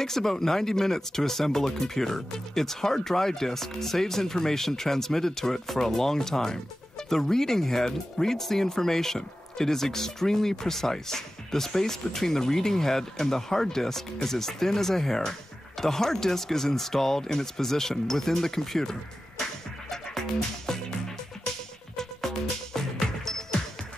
takes about 90 minutes to assemble a computer. Its hard drive disk saves information transmitted to it for a long time. The reading head reads the information. It is extremely precise. The space between the reading head and the hard disk is as thin as a hair. The hard disk is installed in its position within the computer.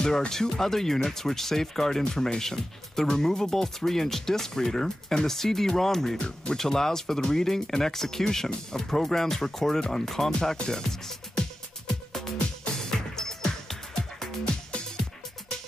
There are two other units which safeguard information the removable 3 inch disc reader and the CD ROM reader, which allows for the reading and execution of programs recorded on compact discs.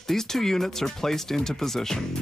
These two units are placed into position.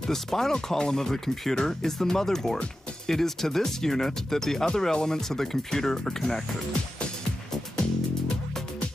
The spinal column of the computer is the motherboard. It is to this unit that the other elements of the computer are connected.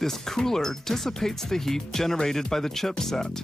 This cooler dissipates the heat generated by the chipset.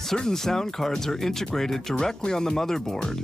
Certain sound cards are integrated directly on the motherboard.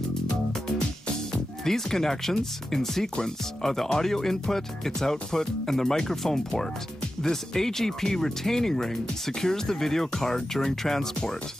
These connections, in sequence, are the audio input, its output, and the microphone port. This AGP retaining ring secures the video card during transport.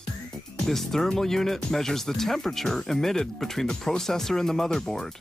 This thermal unit measures the temperature emitted between the processor and the motherboard.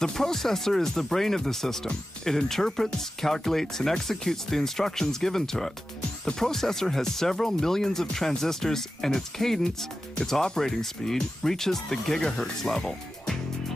The processor is the brain of the system. It interprets, calculates, and executes the instructions given to it. The processor has several millions of transistors, and its cadence, its operating speed, reaches the gigahertz level.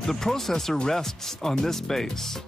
The processor rests on this base.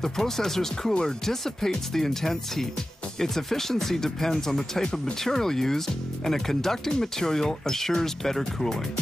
The processor's cooler dissipates the intense heat. Its efficiency depends on the type of material used, and a conducting material assures better cooling.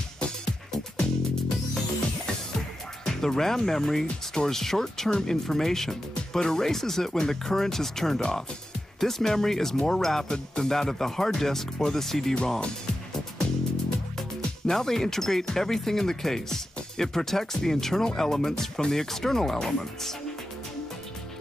The RAM memory stores short term information, but erases it when the current is turned off. This memory is more rapid than that of the hard disk or the CD ROM. Now they integrate everything in the case. It protects the internal elements from the external elements.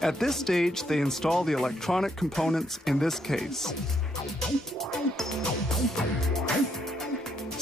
At this stage, they install the electronic components in this case.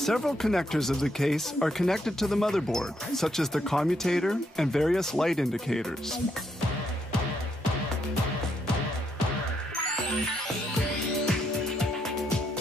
Several connectors of the case are connected to the motherboard, such as the commutator and various light indicators.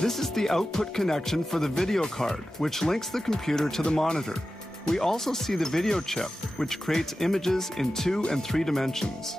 This is the output connection for the video card, which links the computer to the monitor. We also see the video chip, which creates images in two and three dimensions.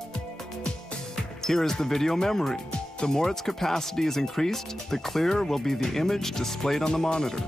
Here is the video memory. The more its capacity is increased, the clearer will be the image displayed on the monitor.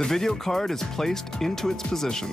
The video card is placed into its position.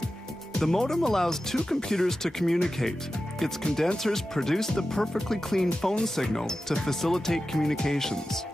The modem allows two computers to communicate. Its condensers produce the perfectly clean phone signal to facilitate communications.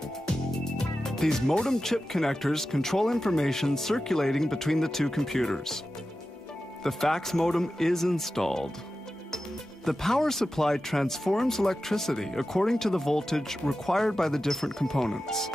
These modem chip connectors control information circulating between the two computers. The fax modem is installed. The power supply transforms electricity according to the voltage required by the different components.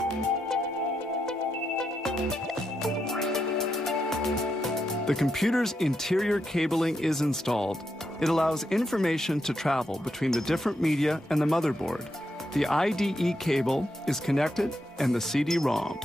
The computer's interior cabling is installed. It allows information to travel between the different media and the motherboard. The IDE cable is connected and the CD-ROM.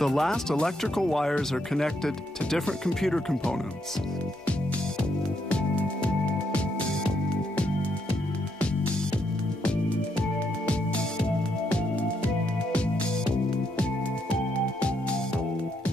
The last electrical wires are connected to different computer components.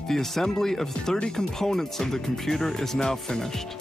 The assembly of 30 components of the computer is now finished.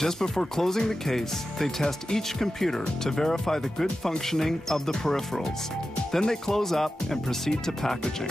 Just before closing the case, they test each computer to verify the good functioning of the peripherals. Then they close up and proceed to packaging.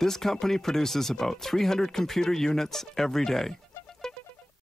This company produces about 300 computer units every day.